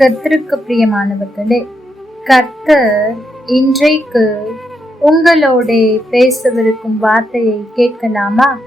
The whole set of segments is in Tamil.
கர்த்தருக்கு பிரியமானவர்களே கர்த்தர் இன்றைக்கு உங்களோட பேசவிருக்கும் வார்த்தையை கேட்கலாமா?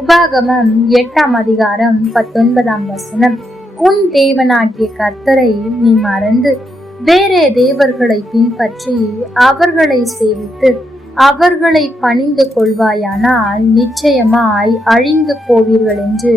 உபாகமம் எட்டாம் அதிகாரம் பத்தொன்பதாம் வசனம். உன் தேவனாகிய கர்த்தரை நீ மறந்து வேறே தேவர்களை பின்பற்றி அவர்களை சேவித்து அவர்களை பணிந்து கொள்வாயானால் நிச்சயமாய் அழிந்து போவீர்கள் என்று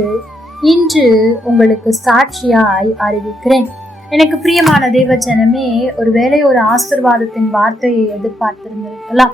இன்று உங்களுக்கு சாட்சியாய் அறிவிக்கிறேன். எனக்கு பிரியமான தேவஜனமே ஒருவேளை ஒரு ஆசிர்வாதத்தின் வார்த்தையை எதிர்பார்த்திருந்திருக்கலாம்.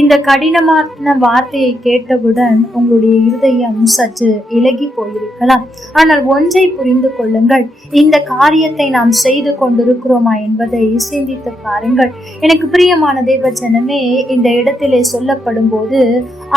இந்த கடினமான வார்த்தையை கேட்டவுடன் உங்களுடைய இருதயம் சற்று இலகி போயிருக்கலாம். ஆனால் ஒன்றை புரிந்து கொள்ளுங்கள். இந்த காரியத்தை நாம் செய்து கொண்டிருக்கிறோமா என்பதை சிந்தித்து பாருங்கள். எனக்கு பிரியமான தேவஜனமே இந்த இடத்திலே சொல்லப்படும் போது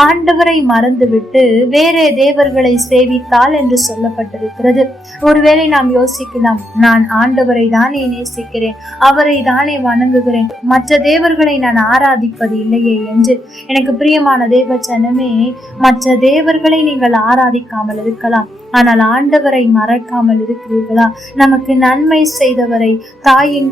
ஆண்டவரை மறந்துவிட்டு வேறே தேவர்களை சேவித்தால் என்று சொல்லப்பட்டிருக்கிறது. ஒருவேளை நாம் யோசிக்கலாம் நான் ஆண்டவரை தானே நேசிக்கிறேன் அவரை தானே வணங்குகிறேன் மற்ற தேவர்களை நான் ஆராதிப்பது இல்லையே என்று. எனக்கு பிரியமான தேவச்சனமே மற்ற தேவர்களை நீங்கள் ஆராதிக்காமல் இருக்கலாம். ஆனால் ஆண்டவரை மறக்காமல் இருக்கிறீர்களா? நமக்கு நன்மை செய்தவரை தாயின்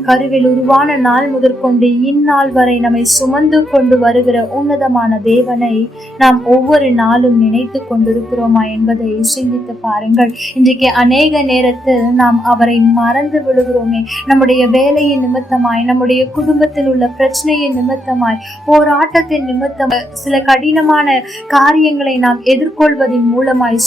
கருவில் உருவான நாள் முதற்கொண்டு இந்நாள் வரை நம்மை சுமந்து கொண்டு வருகிற உன்னதமான தேவனை நாம் ஒவ்வொரு நாளும் நினைத்து கொண்டிருக்கிறோமா என்பதை சிந்தித்து பாருங்கள். இன்றைக்கு அநேக நேரத்தில் நாம் அவரை மறந்து விழுகிறோமே. நம்முடைய வேலையின் நிமித்தமாய் நம்முடைய குடும்பத்தில் உள்ள பிரச்சனையின் நிமித்தமாய் போராட்டத்தின் நிமித்தம் சில கடினமான காரியங்களை நாம் எதிர்கொள்வதன் மூலமாய்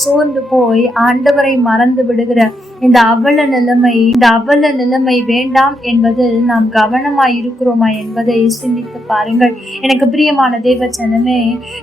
சோர்ந்து போய் ஆண்டவரை மறந்து விடுகிற இந்த அவல நிலைமை இந்த அவல நிலைமை வேண்டாம் என்பதில் நாம் கவனமாய் இருக்கிறோமா என்பதை சிந்தித்து பாருங்கள். எனக்கு பிரியமான தேவச்சனமே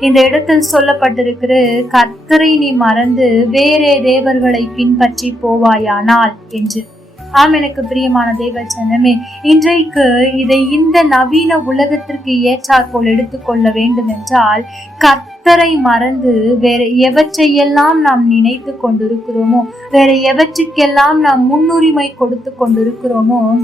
இந்த இடத்தில் சொல்லப்பட்டிருக்கிற கர்த்தரை நீ மறந்து வேறே தேவர்களை பின்பற்றி போவாயானால் என்று. ஆம் எனக்கு பிரியமான தேவச்சனமே இன்றைக்கு இதை இந்த நவீன உலகத்திற்கு ஏற்றாற்போல் எடுத்துக்கொள்ள வேண்டும் என்றால் கர்த்தரை மறந்து வேற எவற்றையெல்லாம் நாம் நினைத்து கொண்டிருக்கிறோமோ வேற எவற்றுக்கெல்லாம் நாம் முன்னுரிமை கொடுத்து கொண்டிருக்கிறோமோ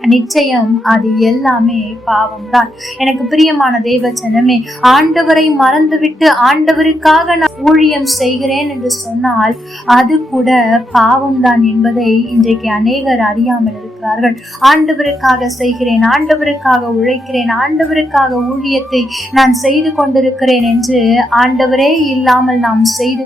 நிச்சயம் அது எல்லாமே பாவம்தான். எனக்கு பிரியமான தேவச்சனமே ஆண்டவரை மறந்துவிட்டு ஆண்டவருக்காக நான் ஊழியம் செய்கிறேன் என்று சொன்னால் அது கூட பாவம்தான் என்பதை இன்றைக்கு அநேகர் அறியாமல் இருக்கிறார்கள். ஆண்டவருக்காக செய்கிறேன் ஆண்டவருக்காக உழைக்கிறேன் ஆண்டவருக்காக ஊழியத்தை நான் செய்து கொண்டிருக்கிறேன் என்று ஆண்டவரே இல்லாமல் நாம் செய்து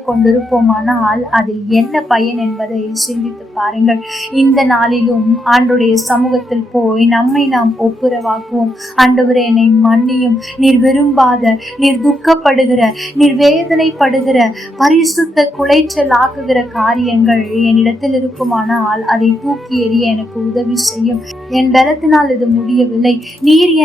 கொண்டிருப்போமானால் அதில் என்ன பயன் என்பதை சிந்தித்து பாருங்கள். இந்த நாளிலும் ஆண்டுடைய சமூகத்தில் போய் நம்மை நாம் ஒப்புரவாக்குவோம். ஆண்டவரே என்னை மன்னியும். நீர் விரும்பாத நீர் துக்கப்படுகிற நீர் வேதனைப்படுகிற பரிசுத்த குலைச்சல் ஆக்குகிற காரியங்கள் என்னிடத்தில் இருக்குமானால் அதை தூக்கி எறிய எனக்கு உதவி செய்யும். என் பலத்தினால் இது முடியவில்லை. நீர்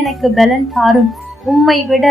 எனக்கு பலன் தாரும். உம்மை விட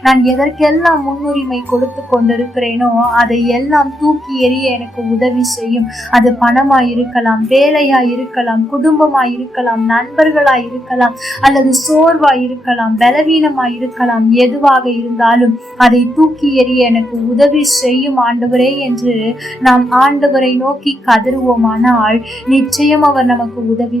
நான் எதற்கெல்லாம் முன்னுரிமை கொடுத்து கொண்டிருக்கிறேனோ அதை எல்லாம் தூக்கி எறிய எனக்கு உதவி செய்யும். அது பணமா இருக்கலாம் வேலையா இருக்கலாம் குடும்பமா இருக்கலாம் நண்பர்களா இருக்கலாம் அல்லது சோர்வா இருக்கலாம் பலவீனமா இருக்கலாம் எதுவாக இருந்தாலும் அதை தூக்கி எறிய எனக்கு உதவி செய்யும் ஆண்டவரே என்று நாம் ஆண்டவரை நோக்கி கதறுவோமானால் நிச்சயம் அவர் நமக்கு உதவி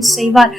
செய்வார்.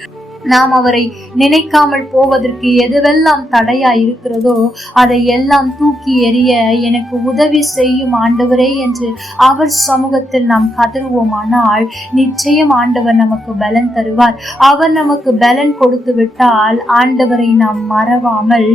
நாம் அவரை நினைக்காமல் போவதற்கு எதுவெல்லாம் தடையா இருக்கிறதோ அதை எல்லாம் தூக்கி எறிய எனக்கு உதவி செய்யும் ஆண்டவரே என்று அவர் சமூகத்தில் நாம் கதறுவோமானால் நிச்சயம் ஆண்டவர் நமக்கு பலன் தருவார். அவர் நமக்கு பலன் கொடுத்து விட்டால் ஆண்டவரை நாம் மறவாமல்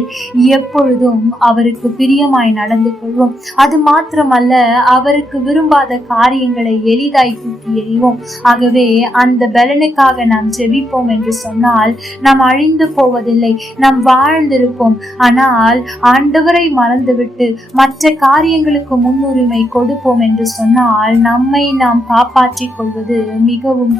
எப்பொழுதும் அவருக்கு பிரியமாய் நடந்து கொள்வோம். அது மாத்திரமல்ல அவருக்கு விரும்பாத காரியங்களை எளிதாய் தூக்கி எறிவோம். ஆகவே அந்த பலனுக்காக நாம் ஜெபிப்போம் என்று சொன்னால் நாம் அழிந்து போவதில்லை நாம் வாழ்ந்திருப்போம். ஆனால் ஆண்டவரை மறந்துவிட்டு மற்ற காரியங்களுக்கு முன்னுரிமை கொடுப்போம் என்று சொன்னால் நம்மை நாம் காப்பாற்றிக் கொள்வது மிகவும்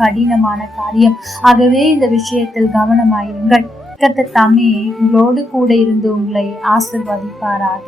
கடினமான காரியம். ஆகவே இந்த விஷயத்தில் கவனமாயிருங்கள். கர்த்தர் தாமே உங்களோடு கூட இருந்து உங்களை ஆசிர்வதிப்பாராக.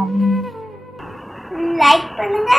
ஆமீன். லைக் பண்ணுங்க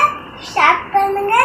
ஷேர் பண்ணுங்க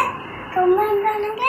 கமெண்ட் பண்ணுங்க.